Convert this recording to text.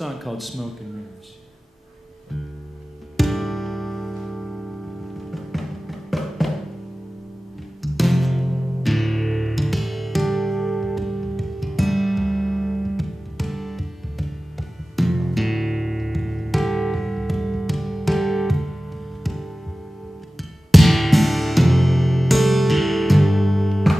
song called Smoke and Mirrors.